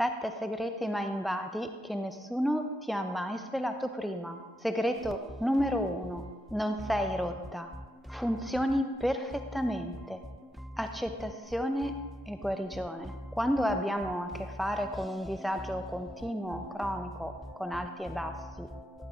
Sette segreti mind body che nessuno ti ha mai svelato prima. Segreto numero uno. Non sei rotta. Funzioni perfettamente. Accettazione e guarigione. Quando abbiamo a che fare con un disagio continuo, cronico, con alti e bassi,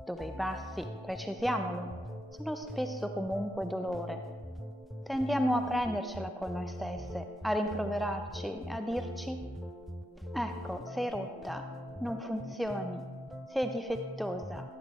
dove i bassi, precisiamolo, sono spesso comunque dolore, tendiamo a prendercela con noi stesse, a rimproverarci, a dirci ecco, sei rotta, non funzioni, sei difettosa.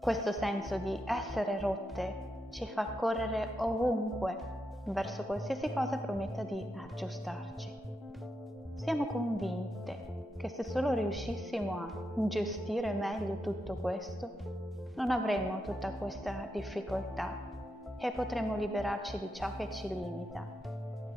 Questo senso di essere rotte ci fa correre ovunque verso qualsiasi cosa prometta di aggiustarci. Siamo convinte che se solo riuscissimo a gestire meglio tutto questo, non avremmo tutta questa difficoltà e potremo liberarci di ciò che ci limita,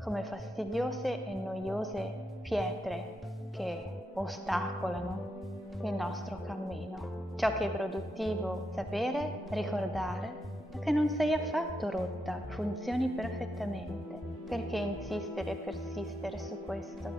come fastidiose e noiose pietre che ostacolano il nostro cammino. Ciò che è produttivo sapere, ricordare è che non sei affatto rotta, funzioni perfettamente. Perché insistere e persistere su questo?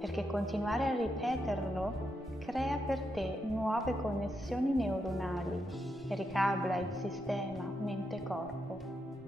Perché continuare a ripeterlo crea per te nuove connessioni neuronali ricabla il sistema mente-corpo.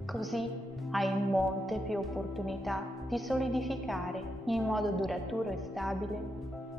Così hai molte più opportunità di solidificare in modo duraturo e stabile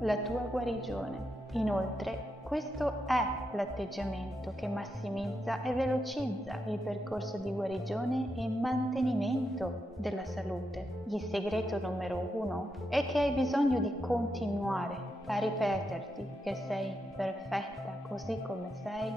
la tua guarigione. Inoltre, questo è l'atteggiamento che massimizza e velocizza il percorso di guarigione e mantenimento della salute. Il segreto numero uno è che hai bisogno di continuare a ripeterti che sei perfetta così come sei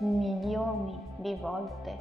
milioni di volte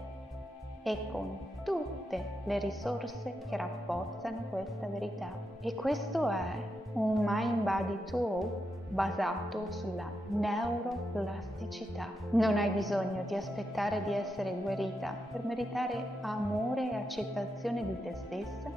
e con tutte le risorse che rafforzano questa verità. E questo è un Mind Body Tool basato sulla neuroplasticità. Non hai bisogno di aspettare di essere guarita per meritare amore e accettazione di te stessa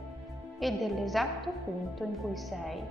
e dell'esatto punto in cui sei,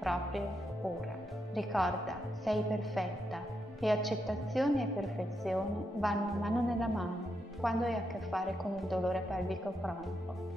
proprio ora. Ricorda, sei perfetta e accettazione e perfezione vanno a mano nella mano quando hai a che fare con il dolore pelvico cronico.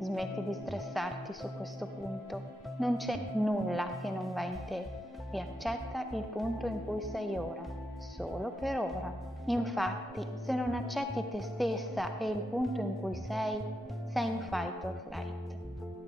Smetti di stressarti su questo punto. Non c'è nulla che non va in te e accetta il punto in cui sei ora, solo per ora. Infatti, se non accetti te stessa e il punto in cui sei, sei in fight or flight.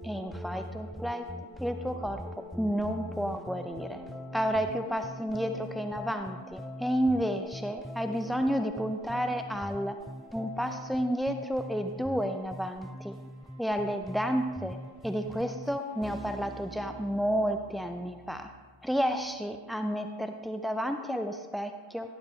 E in fight or flight il tuo corpo non può guarire. Avrai più passi indietro che in avanti. E invece hai bisogno di puntare al un passo indietro e due in avanti. E alle danze e di questo ne ho parlato già molti anni fa. Riesci a metterti davanti allo specchio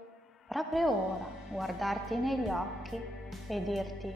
proprio ora, guardarti negli occhi e dirti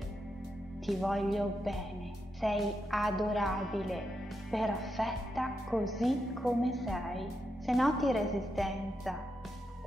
ti voglio bene, sei adorabile, perfetta così come sei. Se noti resistenza,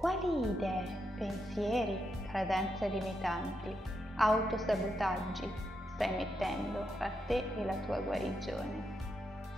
quali idee, pensieri, credenze limitanti, autosabotaggi stai mettendo fra te e la tua guarigione?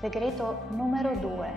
Segreto numero 2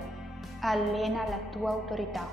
allena la tua autorità.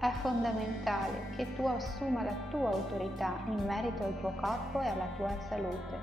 È fondamentale che tu assuma la tua autorità in merito al tuo corpo e alla tua salute,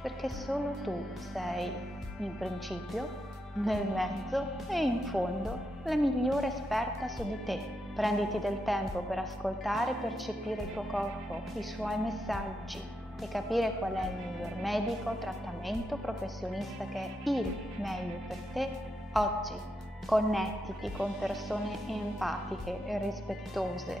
perché solo tu sei, in principio, nel mezzo e in fondo, la migliore esperta su di te. Prenditi del tempo per ascoltare e percepire il tuo corpo, i suoi messaggi e capire qual è il miglior medico, trattamento, professionista che è il meglio per te oggi Connettiti con persone empatiche e rispettose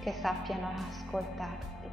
che sappiano ascoltarti.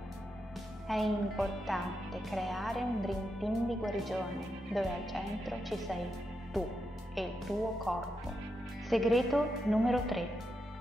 È importante creare un dream team di guarigione dove al centro ci sei tu e il tuo corpo. Segreto numero 3.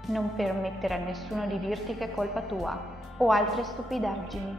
Non permettere a nessuno di dirti che è colpa tua o altre stupidaggini.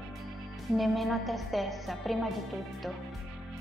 Nemmeno a te stessa, prima di tutto,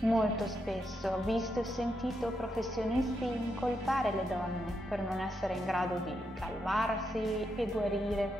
Molto spesso ho visto e sentito professionisti incolpare le donne per non essere in grado di calmarsi e guarire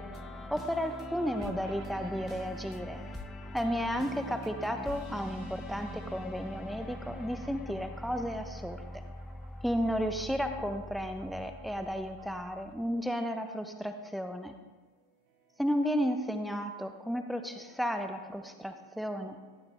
o per alcune modalità di reagire. E mi è anche capitato a un importante convegno medico di sentire cose assurde. Il non riuscire a comprendere e ad aiutare genera frustrazione. Se non viene insegnato come processare la frustrazione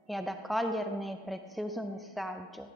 e ad accoglierne il prezioso messaggio.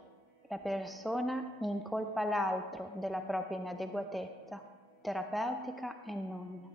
La persona incolpa l'altro della propria inadeguatezza terapeutica e non.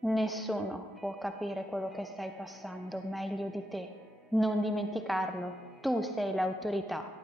Nessuno può capire quello che stai passando meglio di te. Non dimenticarlo, tu sei l'autorità.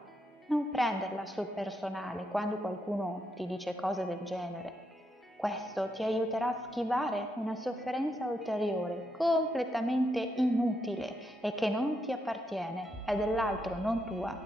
Non prenderla sul personale quando qualcuno ti dice cose del genere. Questo ti aiuterà a schivare una sofferenza ulteriore, completamente inutile e che non ti appartiene, è dell'altro, non tua.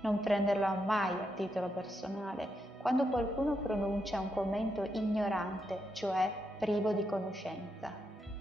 Non prenderla mai a titolo personale quando qualcuno pronuncia un commento ignorante, cioè privo di conoscenza.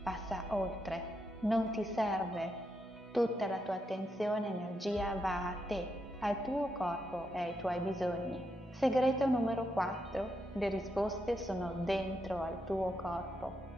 Passa oltre, non ti serve. Tutta la tua attenzione e energia va a te, al tuo corpo e ai tuoi bisogni. Segreto numero 4. Le risposte sono dentro al tuo corpo.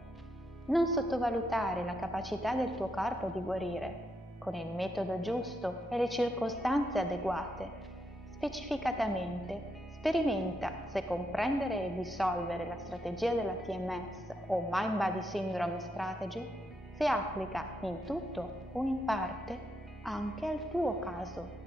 Non sottovalutare la capacità del tuo corpo di guarire, con il metodo giusto e le circostanze adeguate. Specificatamente, Sperimenta se comprendere e risolvere la strategia della TMS o Mind Body Syndrome Strategy si applica in tutto o in parte anche al tuo caso.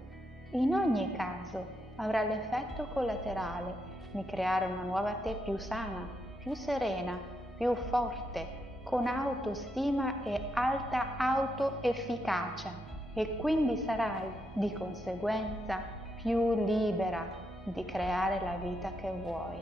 In ogni caso avrà l'effetto collaterale di creare una nuova te più sana, più serena, più forte, con autostima e alta autoefficacia e quindi sarai di conseguenza più libera di creare la vita che vuoi.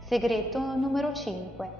Segreto numero 5.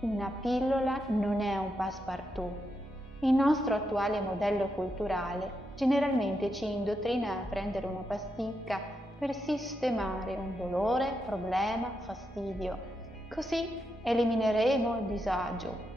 Una pillola non è un passepartout. Il nostro attuale modello culturale generalmente ci indottrina a prendere una pasticca per sistemare un dolore, problema, fastidio. Così elimineremo il disagio.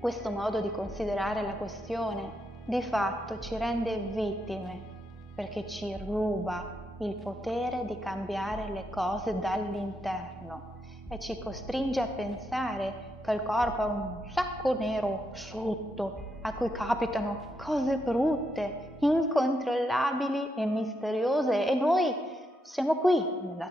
Questo modo di considerare la questione di fatto ci rende vittime perché ci ruba il potere di cambiare le cose dall'interno e ci costringe a pensare che il corpo è un sacco nero sotto a cui capitano cose brutte, incontrollabili e misteriose e noi siamo qui, nella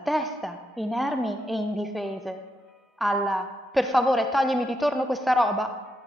testa, inermi e indifese. Alla per favore toglimi di torno questa roba.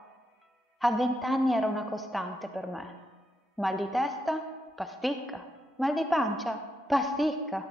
A vent'anni era una costante per me. Mal di testa, pasticca. Mal di pancia, pasticca.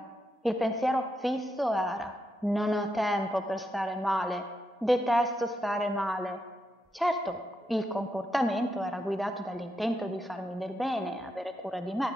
Il pensiero fisso era non ho tempo per stare male, detesto stare male. Certo, il comportamento era guidato dall'intento di farmi del bene, avere cura di me,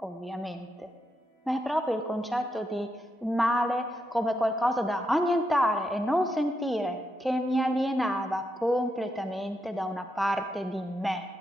ovviamente. Ma è proprio il concetto di male come qualcosa da annientare e non sentire che mi alienava completamente da una parte di me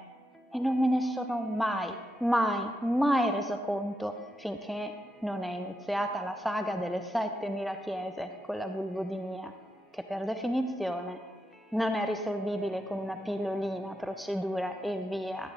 e non me ne sono mai, mai, mai reso conto finché non è iniziata la saga delle 7000 chiese con la vulvodinia, che per definizione non è risolvibile con una pillolina, procedura e via.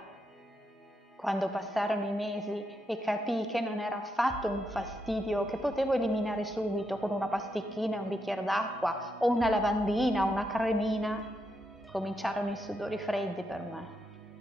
Quando passarono i mesi e capii che non era affatto un fastidio che potevo eliminare subito con una pasticchina e un bicchiere d'acqua o una lavandina o una cremina, cominciarono i sudori freddi per me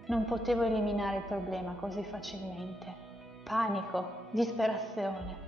non potevo eliminare il problema così facilmente. Panico, disperazione.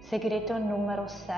Segreto numero 6.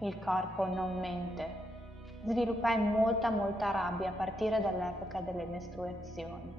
Il corpo non mente. Sviluppai molta molta rabbia a partire dall'epoca delle mestruazioni.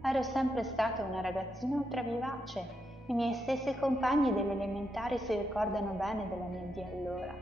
Ero sempre stata una ragazzina ultra vivace. I miei stessi compagni delle elementari si ricordano bene della mia di allora.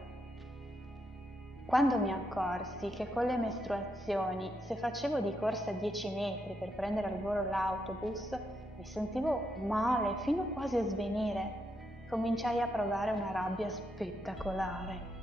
Quando mi accorsi che con le mestruazioni, se facevo di corsa 10 metri per prendere al volo l'autobus, mi sentivo male fino quasi a svenire, cominciai a provare una rabbia spettacolare.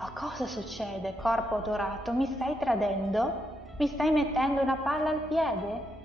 Ma cosa succede, corpo adorato? Mi stai tradendo? Mi stai mettendo una palla al piede?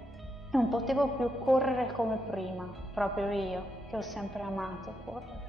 Non potevo più correre come prima, proprio io, che ho sempre amato correre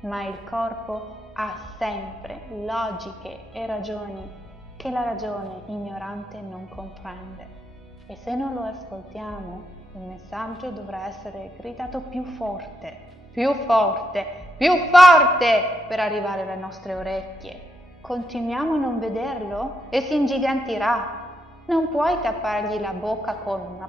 ma il corpo ha sempre logiche e ragioni che la ragione ignorante non comprende. E se non lo ascoltiamo, il messaggio dovrà essere gridato più forte, più forte, più forte per arrivare alle nostre orecchie. Continuiamo a non vederlo e si ingigantirà. Non puoi tappargli la bocca con una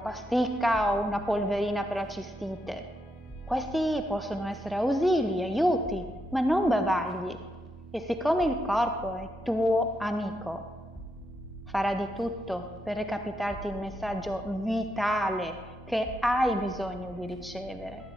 pasticca o una polverina per la cistite questi possono essere ausili, aiuti, ma non bavagli. E siccome il corpo è tuo amico, farà di tutto per recapitarti il messaggio vitale che hai bisogno di ricevere.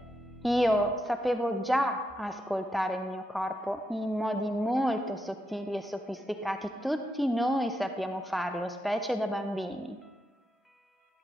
Io sapevo già ascoltare il mio corpo in modi molto sottili e sofisticati, tutti noi sappiamo farlo, specie da bambini.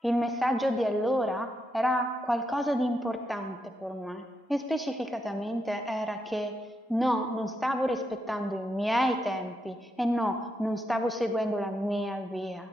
Il messaggio di allora era qualcosa di importante per me e specificatamente era che no, non stavo rispettando i miei tempi e no, non stavo seguendo la mia via.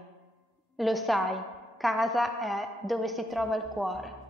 Lo sai, casa è dove si trova il cuore.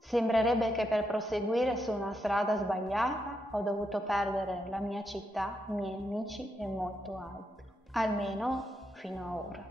Sembrerebbe che per proseguire su una strada sbagliata ho dovuto perdere la mia città, i miei amici e molto altro. Almeno fino a ora.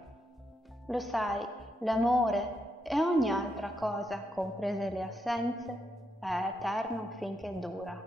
Lo sai, l'amore e ogni altra cosa, comprese le assenze, è eterno finché dura.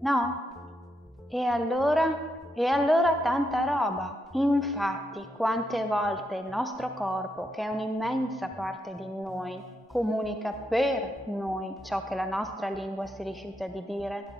No? E allora? E allora tanta roba. Infatti, quante volte il nostro corpo, che è un'immensa parte di noi, comunica per noi ciò che la nostra lingua si rifiuta di dire.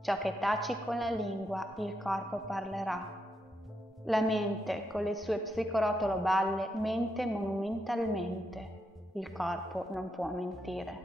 Ciò che taci con la lingua, il corpo parlerà. La mente, con le sue psicorotolo balle, mente monumentalmente. Il corpo non può mentire.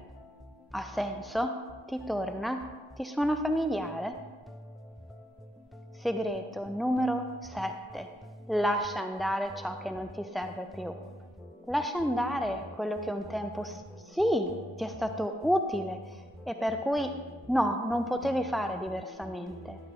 Ha senso? Ti torna? Ti suona familiare? Segreto numero 7. Lascia andare ciò che non ti serve più. Lascia andare quello che un tempo sì ti è stato utile e per cui no, non potevi fare diversamente.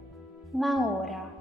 Ma ora,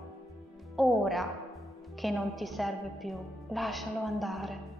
ora che non ti serve più, lascialo andare.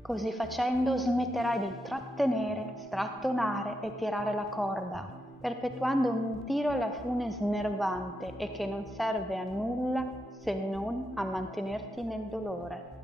Così facendo smetterai di trattenere, strattonare e tirare la corda, perpetuando un tiro alla fune snervante e che non serve a nulla se non a mantenerti nel dolore.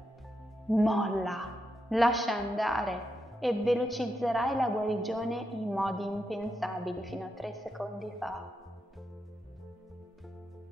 Molla, lascia andare e velocizzerai la guarigione in modi impensabili fino a tre secondi fa.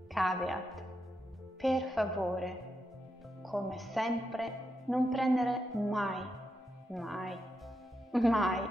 Caveat. Per favore, come sempre, non prendere mai, mai, mai,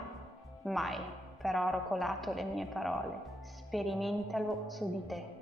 mai per oro colato le mie parole. Sperimentalo su di te.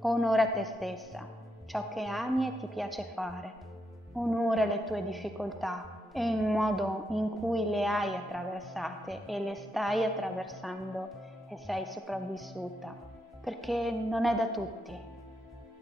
Onora te stessa, ciò che ami e ti piace fare onora le tue difficoltà e il modo in cui le hai attraversate e le stai attraversando e sei sopravvissuta, perché non è da tutti.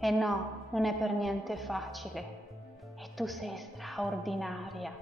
E no, non è per niente facile. E tu sei straordinaria.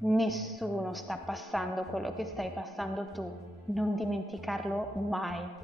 Nessuno sta passando quello che stai passando tu, non dimenticarlo mai.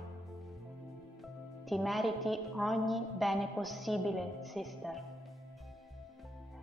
Ti meriti ogni bene possibile, sister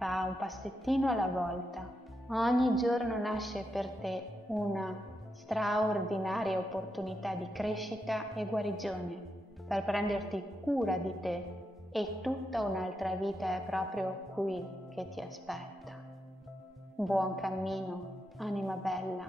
fa un passettino alla volta. Ogni giorno nasce per te una straordinaria opportunità di crescita e guarigione per prenderti cura di te e tutta un'altra vita è proprio qui che ti aspetta. Buon cammino, anima bella.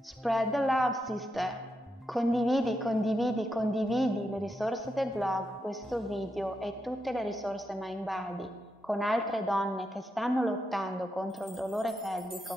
Spread the love, sister. Condividi, condividi, condividi le risorse del blog, questo video e tutte le risorse Mind Body con altre donne che stanno lottando contro il dolore pelvico,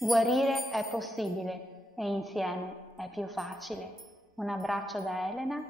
guarire è possibile e insieme è più facile. Un abbraccio da Elena,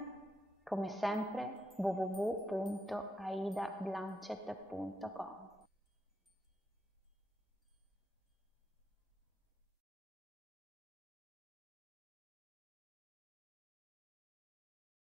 come sempre www.aidablanchet.com